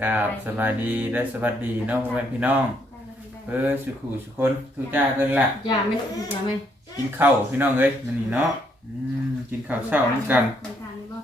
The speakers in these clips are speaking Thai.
กราบสวัสดีและสวัสดีเน้องพ่อแม่พี่น้องเออสุขุสุคนทุกจ้าเกินละอย่าไม่อย่าไม่กินข้าวพี่น้องเอ้ยมันนี่เนาะอืมกินข้าวเช้านี่กันทานบ่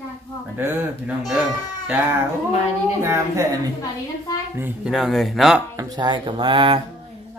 จ้าพ่อมาเด้อพี่น้องเด้อจ้าโอ้สบายดีเด้งามแท้อันนี้สวัสดีน้ำใสนี่พี่น้องเอ้ยเนาะน้ำชายก็มา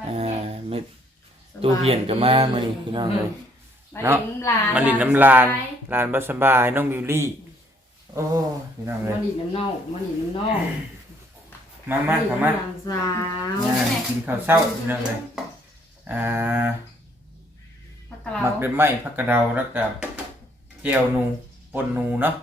อ่าเม็ดตู้เหียนก็มามื้อนี้พี่น้องเอ้ยเนาะมาลินน้ำลานลานบ่สบายน้องบิวลี่ โอ้พี่น้องเอ้มายดินน้ำเน่ามาดินน้ำเน่ามามาเข้ามาสาวอ่ากินข้าวเช้าพี่น้องเอ้ยอ่าผักกะเหลาหมักเป็นไม้ผักกระเดาแล้วกับแก้วนูปนนูเนาะ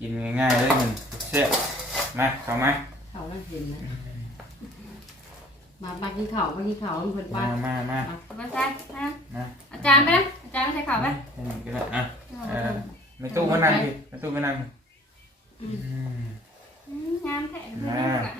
กินง่ายๆเลยมันเสียมาเข้ามาเขาน่าเห็นนะมาปากินข้าวปากินข้าวมันเพิ่นมาป้ามามาเอาไปใส่นะมาอาจารย์ไปนะอาจารย์ไม่ใส่ข่าวไปให้มันก็ได้อะเออไม่ตู้มานั่งดิไม่ตู้มานั่งดิอืมอืม งามแท้เพื่อนลูกอะ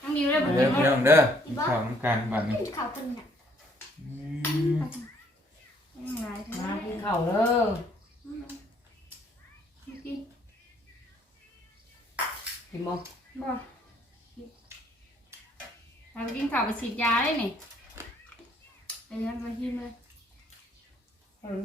ทั้งมิวได้บ่เด้กิอนพี่บ่น้องเด้อกินข้าวน้ำกันบัดนี้ข่าวเป็นน่ะอืมยังไงเธอมากินข้าวเด้อกินกินบ่บ่เราไปกินข่าวไปฉีดยาได้นี่ไปยันไปหิมเลยเออ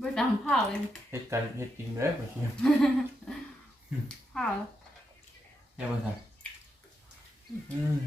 ไปตามเผาเลยเฮ็ดกันเฮ็ดจริงเด้อบ่เชียวเผาอย่าเบิ่งครับอืม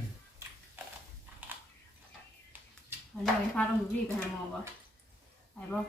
เดี๋ยวไปพาต้องรีบไปหาหมอบ่ไปบ่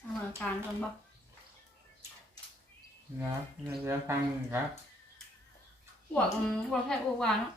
ทำอาการก่อนบ่นะเดี๋ยวฟังครับอ้วกอืมอ้วกแค่อ้วกหวานเนาะ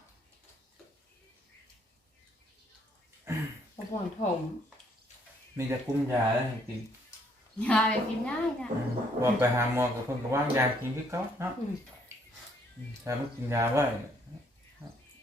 พ่อพ่อถม มีแต่กุมยาแล้วให้กินยาไปกินยาจ้ะอืมพอไปหาหมอกับเพิ่นก็ว่างยากินคือเก่าเนาะอืมถ้าบ่กินยาไว้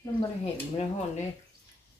มันบ่ได้เห็นบ่ได้ฮ้อนเลย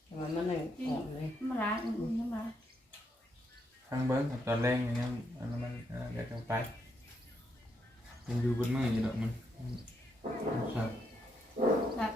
แต่ว่ามันเลยอ่อนเลยน้ำร้ายอืมน้ำร้ายทางเบิ้งตอนแรกนี่ยังอันนั้นมันเออเดี๋ยวจะไปมันอยู่บนมืออยู่ดอกมันมันครับแบบ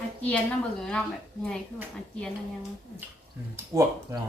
อาเจียนน้ำเบิ่งเนาะแบบยังไงคือแบบอาเจียนอะไรยัง อืมอ้วกเรา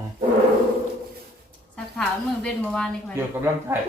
สักขาวมือเบ็ดเมื่อวานนี่ค่อยเกี่ยวกับร่างกาย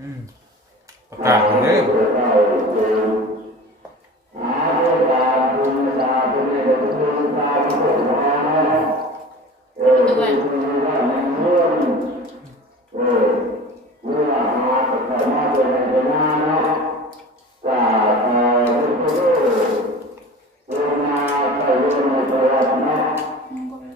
อืมประกาศเลยด้วย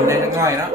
นได้สักหน่อยเนาะ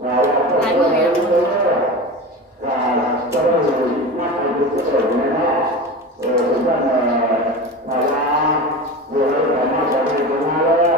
หลายมือเนี่ย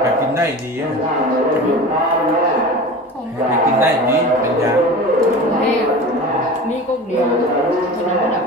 แต่กินได้ดีอะผมแต่กินได้ดีเป็นยา แม่มีกุ๊กเดียวเท่านั้นแหล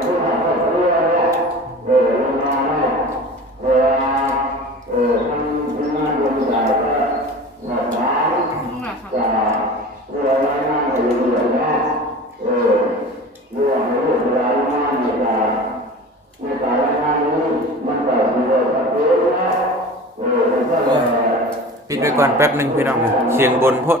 เลยเสียงบนพด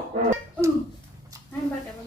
ให้ไปแต่ว่า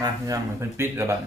มาพี่น้องเพิ่นปิดแล้วบัด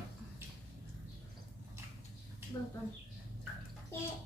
เบื้องต้น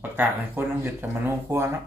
ประกาศให้คนต้องเฮ็ดสมโนครัวเนาะ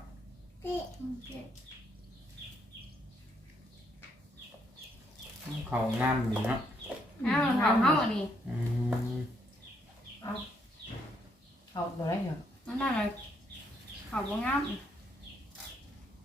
โอเคเขางามอยู่เนาะเอาเขาเข้าอันนี้อืมเอาบ่ได้เหรอนั่นน่ะเลยเขาบ่งาม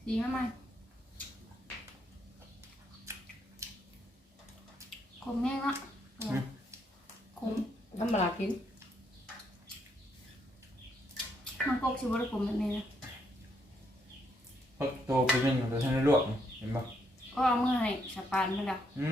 ดีมากไหม คมแม่งละคมธรรมดากินมันกกชิบะคมแบบนี้นะพวกโตไปเป็นตัวท่านลวกเห็นบ่อก็เอามือให้สปานมาแล้วอื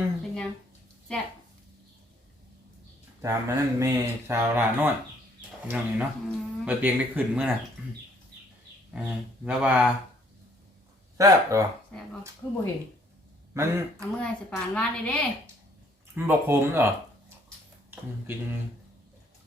มเป็นยังแซ่บตามมานั่นแม่ชาวลาน้อยพี่น้องนี่เนาะอืมเมื่อเตียงได้ขึ้นเมื่อน่ะอ่าแล้วว่าแซ่บเหรอแซ่บบ่คือบ่เห็น มันเอามือให้สปานว่าเลยเด้มันบอกขมเหรออืมกินยังไง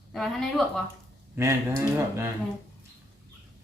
แต่ว่าท่านได้ลวกบ่แม่จะให้ชอบนะแม่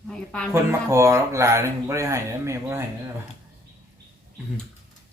ให้สปานคนมาขอรับลาเนี่ยไม่ได้ให้นะแม่ไม่ได้ให้นะแต่ว่า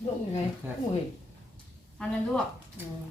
ลูกยังไงบ่เห็นท่านนั้นลวกอืม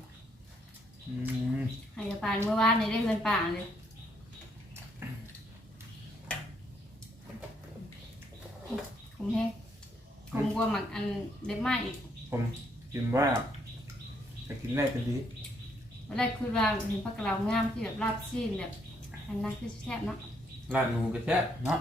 อืมให้สปานเมื่อวานนี่ได้เงินป่าเลยผมแห้งผมกลัวหมักอันเด็ดมากอีก ผมกินว่าจะกินได้เป็นดีวันแรกคือว่าเห็นพักเรางามที่แบบราบซีนแบบอันนั้นคือแซ่บเนาะลาดหนูกระแซ่บเนาะ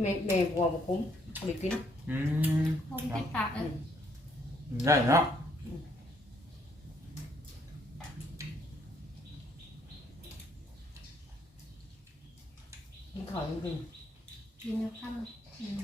แม่แม่กลัวบ่คุ้มบ่ได้กินอืมผมติดปากเออได้เนาะกินข้าวจริงกินอยู่ข้ามๆอืม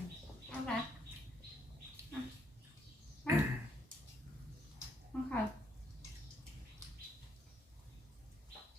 ข้ามละอะอะน้องค่ะ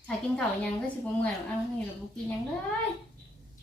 ถ้ากินเก่า ยังก็สิบเมื่อยหรอกอันนี้เราบุกินยังเลย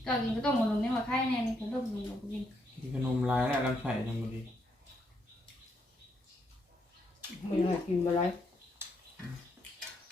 เก่ากินก็ต้องหมดลมนี่มาไข่แน่นี่คือลูกมันเราบุกินกินขนมลายแล้วลำไส้ยังบ่ดีไม่ได้กินบ่ไร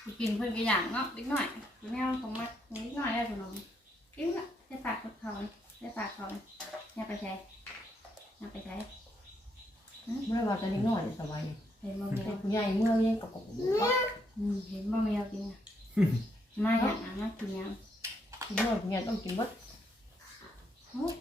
บุกินเพิ่นก็อย่างเนาะนิดหน่อยแมวของมันนิดหน่อยได้ขนมกินละได้ปากกับเขาได้ปากเขาเนี่ยไปใช้เนี่ยไปใช้ไม่ได้ว่าแต่เล็กน้อยสบายเห็นบ่แมแต่วผู้ใหญ่เมื่อยังกับกับอืมเห็นบ่แมวกินอะ มาอย่างอะมากินยังกินน้อยผู้ใหญ่ต้องกินเบิดโอ้ย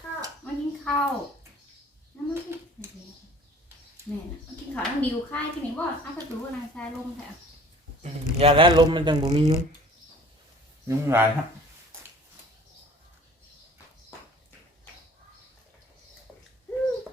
ข้าวมากินข้าวน้ำมันกินแม่น่ะมากินข้าวน้ำดิวค่ายกินนี่บ่อ้าวกระตูนางชายลมแท้ยาแล้วลมมันจังบ่มียุงยุงหลายฮะ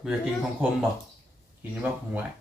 เบื่อกินของคมบ่กินว่าของหวาน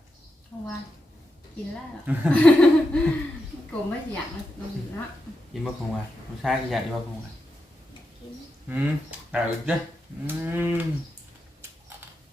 เพราะว่า กินแล้วกลมไม่อยากมันลงอยู่เนาะกินว่าของหวานผู้ชายก็อยากกินว่าของหวานอืมแต่อีกจ้ะอืม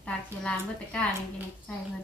ตากเสียลานเบตะก้านี่กินใส่เงิน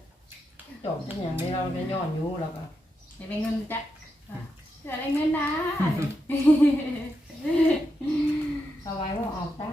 จบเป็นอย่างนี้เราจะย้อนอยู่แล้วก็เดี๋ยวไปเงินจ้ะเสือได้เงินนะสบายว่าออกจ้า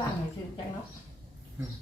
ว่างให้ซื้อจังเนาะ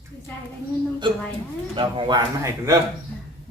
คือใส่ได้เงินน้ำสบายนะเราของหวานมาให้กันเด้อ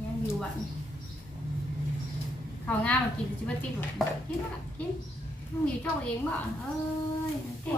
ยังอยู่วัน ข้าวง่ามากินจิบติดหรอกินละกินมึงอยู่เจ้าเองบ่เอ้ยเก่ง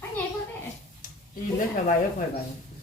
อันไหนพูดได้กินได้สบายก็ค่อยไป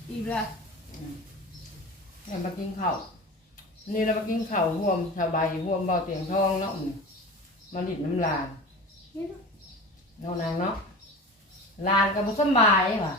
อีกละอย่ามากินข้าวนี่เรามากินข้าวร่วมสบายร่วมเบาเตียงทองเนาะอืมมาดิดน้ำลานนี่เนาะนางเนาะลานก็บ่สำบายว่ะ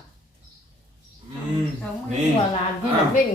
อืมนี่ตัวลานที่มันเพ่ง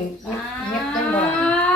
เงียบจังบ่ล่ะ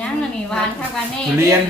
ยังอันนี้ห วานค่ะหวานแน่ทุเรียน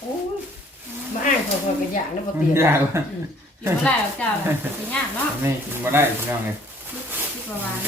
โอ้ยมาอ้างเขาเขาก็อยากนะบ่เตียงยากว่ะกินบ่ได้หรอกเจ้าน่ะสิยากเนาะนี่กินมาได้พี่น้องเลยคิดว่าหวาน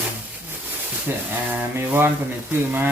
เสียอ่าเมวอนคนนี้ซื้อมา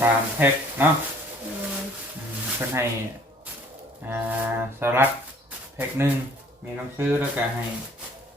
สามแพ็คเนาะเอออืมเพิ่นให้อ่าสลัดแพ็คหนึ่งมีน้องซื้อแล้วก็ให้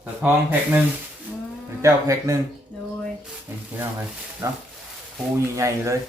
สะท้องแพ็คหนึ่งอืมเจ้าแพ็คหนึ่งโดยนี่พี่น้องเลยเนาะปูใหญ่ๆเลย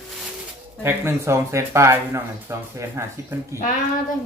แพ็คหนึ่งสองเซตปลายพี่น้องเลยสองเซตห้าสิบพันกี่อ้าตั้ง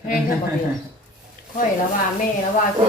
เพลงจะบ่เตียงค่อยละว่าแม่ละว่าสิ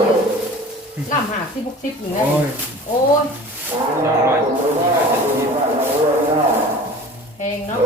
น้ำหาสิบหกสิบอยู่ไงโอ้ยโอ้ยสองร้อยเพลงเนาะ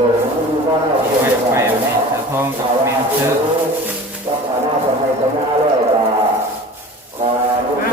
ไปไปอันนี้สะท้องกับเมนซื้ออ้า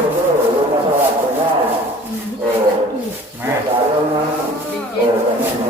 วมาจริงจริง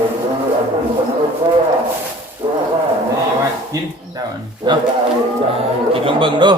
นี่ไว้กินเจ้าอันนี้เนาะเอ่อกินลงเบิ่งดู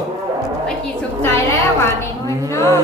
ไปกินสมใจแล้วหวานนี่พ่อแม่พี่น้อง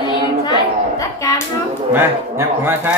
กินใช่จัดการเนาะมายับเข้ามาใช่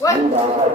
เว้ย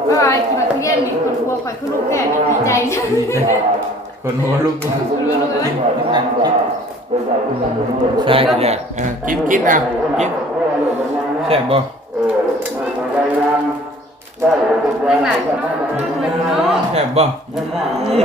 บ๊ายบายมาทุเรียนนี่คนกลัวข่อยขึ้นลูกแก่ดีใจจังคนหัวลูกกินกินอะกินใช่กินเนี่ยเออกินกินอะกินแซ่บบ่ หลายๆคนเนาะแซ่บบ่อืม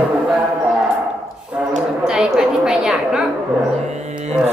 ใจข่อยที่ไปอยากเนาะ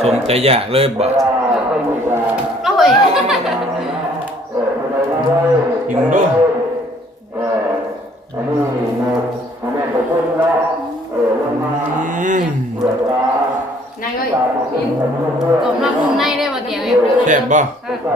สมใจอยากเลยบ่เโอ้ยกินดูอืมนายเอ้ยกินกลมรับมุมในได้บ่เตียงเอ้ยแซ่บบ่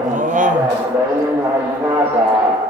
โอ้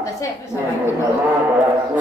แต่แซ่บก็สบายกินเนาะ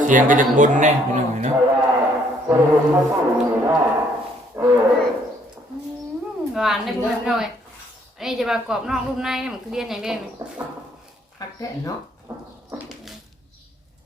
เสียงก็จากบนแน่พี่น้องเนาะหวานได้พูดหน่อยอันนี้จะมากรอบนอกรูปในเนี่ยมันคือเรียนอย่างเด่นผักแท้เนาะ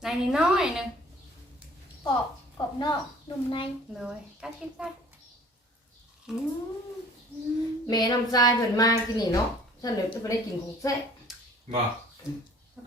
ในนิดน้อยหนึงกรอบกรอบนอกนุ่มในเลยกัดกินซะแม่น้ำทรายเพิ่นมากินนี่เนาะฉันเดี๋ยวจะไปได้กินของแซ่บบ่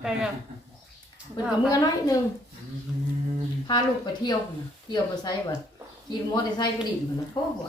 ไปเลย เพิ่นก็เมื่อน้อยหนึงพาลูกไปเที่ยวพุ่นน่ะเที่ยวไปไสบ่กินมอเตอร์ไซค์ไปดินพุ่นน่ะโอ้โห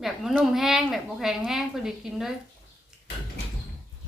แบบมันนุ่มแห้งแบบบกแข็งแห้งพอดีกินด้วย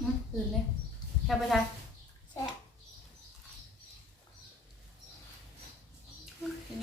อืมตื่นเลยแค่ไปได้แซ่บ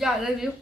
ยอดเลยวิว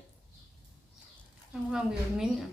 ทั้งความวิวมิ้นท์อะ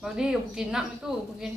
บางทีก็บ่กินนะไม่ตู้ก็บ่กิน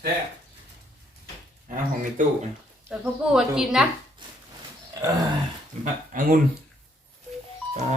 แซ่บอ่าของในตู้อะแต่พ่อปู่ก็กินนะมา องุนปลา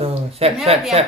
ตัวแซ่บแซ่บแซ่บ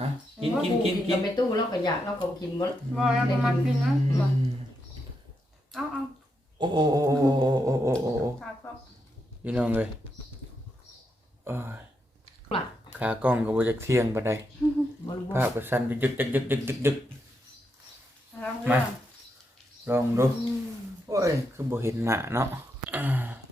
ฮะกินกินกินกินไปตู้แล้วก็อยากแเราก็กินหมดบ่อยากมัากินนะเอาเอาโอ้โอ้โอ้โอ้โอ้โอ้โอ้พี่น้องเลยขากล้องกับบจักเที่ยงบันไดภาพประชันไปยึกยึกยึกยึกยึกยึกมาลองดูโอ้ยคือบ่เห็นหน้าเนาะ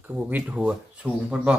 คือบ่วิดหัว สูงพุ่นบ่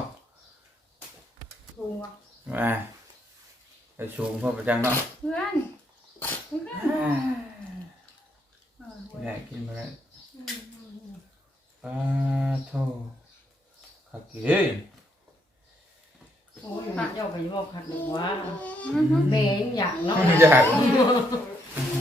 ปรุงว่ะมาไปสูงพุ่นประจังเนาะเพื่อนเพื่อนเออไม่ได้กินมาแล้วปลาโทขักเอ้ยโอ้ยเจ้าไปบ่คัดหนึ่งว่าแม่ยังอยากเนาะอยาก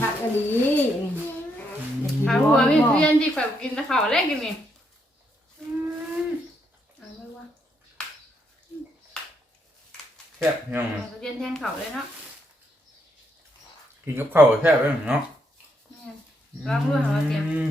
คัดอันนี้เอาหัวมีเพื่อนที่แบบกินตะเขาเล็กกินนี่อืมเอาไม่ว่า แซ่บพี่น้องเอาเรียนแทนเขาเลยเนาะกินกับข้าวแซ่บเลยเนาะเนี่ยล้างด้วยเหรอเตรียมอืม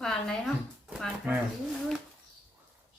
หวานไหนเนาะหวานค่ะ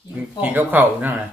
กินกินกับข้าวนั่นแหละ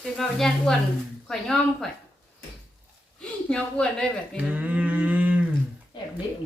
เป็นแบบย่านอ้วนข่อยย่อมข่อยย่อมอ้วนได้แบบนี้อืนะมแอบเด็ก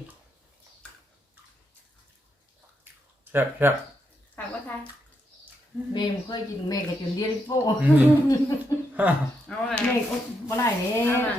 แซ่บแซ่บถามว่าไทย แม่เคยกินแม่ก็จนเรียนโป้อืมฮ่าเอาอะไรแม่ก็บ่ได้แน่นะ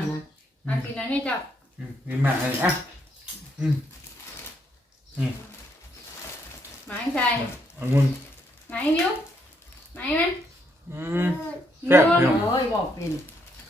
เอากินอันนี้จับอืมกินมากเลยอะอืมหมาใช่องุ่นไหนวิวไหนมันอืมแซ่บพี่น้องโอ้ยบอกเป็น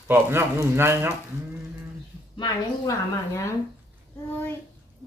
กรอบเนาะนุ่มในเนาะอืมมายังกูลามายังนุย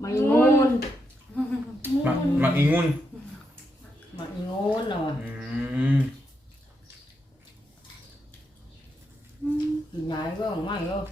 มาอีงูนมักมักอีงุ่น Mà ngon rồi. Chị nhảy quá không mày không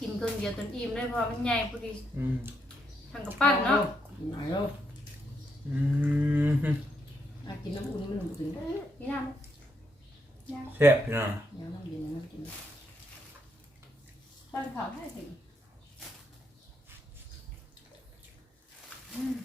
กินเพิ่งเดียวจนอิ่มเลยเพราะว่ามันใหญ่พอดีทางกับปั้นเนาะ Nhảy không À chị nó buồn nó buồn tính นี่นะแซ่บพี่น้อง Nhà nó buồn nó buồn ปั้นเขาให้สิ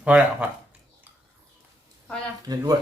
พอแล้วพอ พอละอย่าด้วย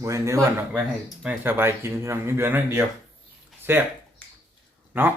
เว้นนี้วันหรอกไม่ให้ไม่ให้สบายกินพี่น้องนี่เดือนน้อยเดียวแซ่บเนาะ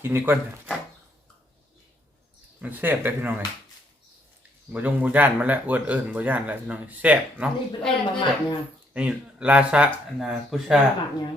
กินนี่ก่อนเถอะมันแซ่บไปพี่น้องเลยบ่ยงบ่ย่านมาแล้วอ้วนเอิ้นบ่ย่านแล้วพี่น้องแซ่บเนาะนี่เป็นเอ็นมาหมักยังนี่ลาซะนะผู้ชาหมักยัง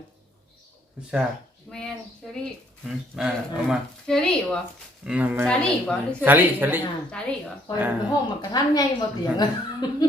ผู้ชาแมนเชอรี่ อืมอ่าเอามาเชอรี่วะอืมมาซาลี่บ่หรือเชอซารี่ลี่ซาลี่ซาลี่วะคอยไปห้องหมักกระทันใหญ่บ่เตียงไ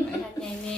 ม่ทันใจแม่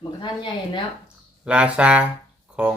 หมักกระทันใหญ่แล้วลาซาของ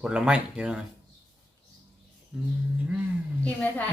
ผลไม้พี่น้องเลยอืมกินไม่ใช่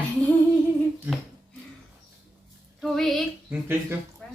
ทูวีอีกกินกินกินว้า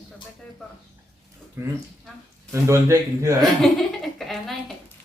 วจะไปด้วยป่ะอืมโดนๆใช้กินเถื่อนะกะอันไหน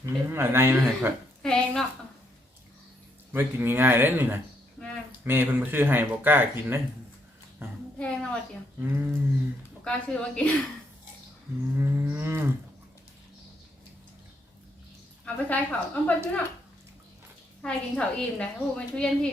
อืมอันในนะค่อยแพงเนาะ ไม่กินง่ายๆเลยนี่นะแม่แม่เพิ่นมาซื้อให้บ่กล้ากินเลยแพงเนาะว่าเดียวอืมบอกกล้าชื่อว่ากิน อืมเอาไปใช้เขาเอาไปจุ๊เนาะถ้ากินข้าวอิ่มนะโอ้มันทุเรียนที่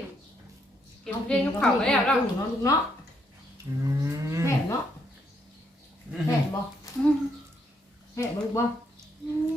กินทุเรียนกับข้าวไม่ได้หรอกเนาะลูกเนาะอืมแม่เนาะแม่บ่อืมแม่บ่ลูกบ่อืม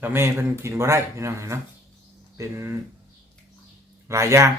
ถ้าแม่เพิ่นกินบ่ได้พี่น้องเนาะเป็นหลายอย่าง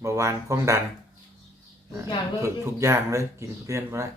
เบาหวานความดันทุกอย่างเลย ทุกทุกอย่างเลยกินทุเรียนบ่ได้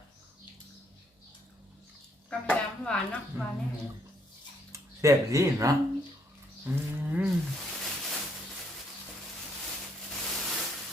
ก็มีน้ำหวานเนาะหวานเนี่ยแซ่บดีเนาะอืม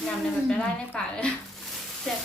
ยำในแบบจะได้ในปากเลยเสร็จ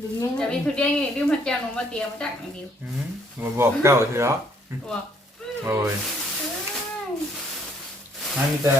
ดึงแม่จะมีทุเรียนอีกดื้อพันเจ้าหนูมาเตรียมมาจากอย่างเดียวอืมบ่บอกเจ้าทีแล้วตัวโอ้ยมันมีแต่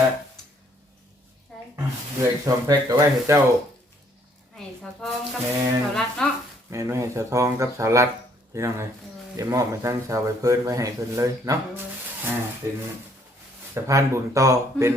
ใช่เดือยชมแพ็กก็ไว้ให้เจ้า ให้สาวทองกับแม่ สาวรัดเนาะแม่นไว้ให้ชาวทองกับชาวรัดพี่น้องเลยเดี๋ยวมอบมาทั้งชาวไปเพิ่นไว้ให้เพิ่นเลยเนาะอ่าเป็นสะพานบุญต่อเป็น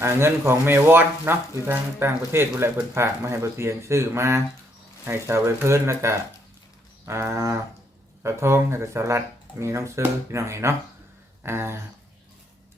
อ่าเงินของเมวอนเนาะที่ทางต่างประเทศเวลาเพิ่นฝากมาให้บ่เตียงซื้อมา ให้ชาวไปเพิ่นแล้วก็อ่าสาวทองแล้วก็สาวรัดมีน้องซื้อพี่น้องนี่เนาะอ่า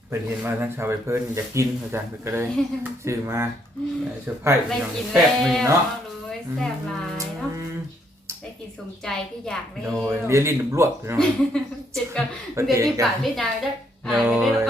เพิ่นเห็นว่าทั้งชาวไปเพิ่นอยากกินอาจารย์เพิ่นก็เลยซื้อมาเอ่อเซอร์ไพรส์ได้พี่น้องกินแซ่แล้บมื้อนี้วเนาะเลยแซ่บหลายเนาะอืมได้กินสมใจที่อยากเลยโดยเลียลิ้นรวบพี่น้องจิตกันเดี๋ยวที่ปากที่ยางจะอ่านกันได้หรอ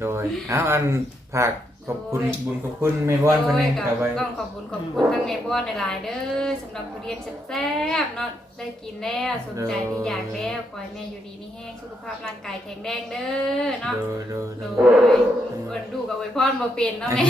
โดย เอาอันฝาก ขอบคุณบุญขอบคุณเมวอนเพิ่นโอ้เอยงกักับบไว้ต้องขอบคุณขอบคุณทั้งในบ้านในลายๆเด้อสำหรับทุเรียนแซ่บๆเนาะได้กินแล้วสนใจที่อยากแล้วขอให้แม่อยู่ดีมีแห้งสุขภาพร่างกายแข็งแรงเด้อเนาะโดยโดยโดโดยยเอิ้นดูกับไว้พรบ่เป็นเนาะแม่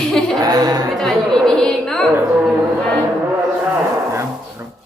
ไม่ได้อยู่ดีมีแห้งเนาะนะ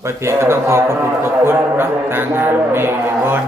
ปฏิเก็ต้องขอขอบคุณขอบคุณเนาะทางอ่าเมย์บอล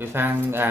อยู่ทางอ่า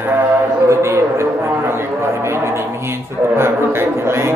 ดูดีผลิตภัณฑ์เราองขอให้เมย์อยู่ดีไม่แห้งสุขภาพร่างกายแข็งแรง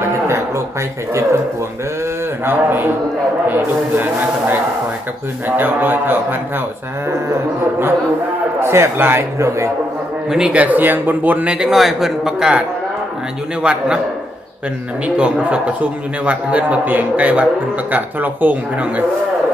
ปราศจากโรคภัยไข้เจ็บทั้งปวงเด้อเนาะเมย์เมย์ลูกหลานมาสำเร็จคอยกับพื้นห้เจ้าร้อยเท่าพันเท่าซาธุเนาะแซ่บหลายพี่น้องเอ้ยมื้อนี้ก็เสียงบนๆในจักหน่อยเพิ่นประกาศอ่าอยู่ในวัดเนาะเป็นมีกองประสบประชุมอยู่ในวัดเพื่อนบ่เตียงใกล้วัดเพิ่นประกาศทรโคงพี่น้องเอ้ย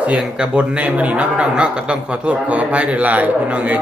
เสียงกระบนแน่มื้อนี้เนาะพี่น้องเนาะก็ต้องขอโทษขออภัยด้วยหลายพี่น้องเอ้ย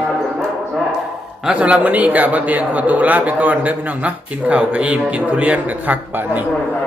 เนาะสำหรับมื้อนี้ก็บ่เตียงขอตัวลาไปก่อนเด้อพี่น้องเนาะกินข้าวก็อิ่มกินทุเรียนก็คักปานนี้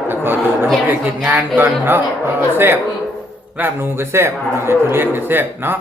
ก็ขอตัวไปเฮ็ดเวียกเฮ็ดงานก่อนเนาะเพราะว่าแซ่บลาบหนูก็แซ่บพี่น้องเอ้ยทุเรียนก็แซ่บเนาะ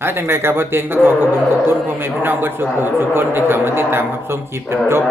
อาจังใดก็บ่เตียงต้องขอขอบคุณขอบคุณพ่อแม่พี่น้องเบิดทุกผู้ทุกคนที่เข้ามาติดตามรับชมคลิปจนจบ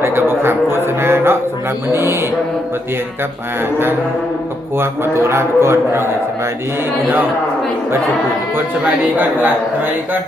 และก็บอกคำโฆษณาเนาะสำหรับมื้อนี้บ่เตียงกับอ่าทางครอบครัวขอตัวลาไปก่อนพี่น้องสบายดีพี่น้องไปสุขทุกคนสบายดีก่อนล่ะสบายดีก่อน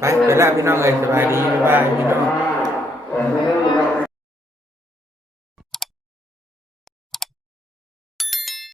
ไปไปลาพี่น้องเลยสบายดีบ๊ายบายพี่น้อง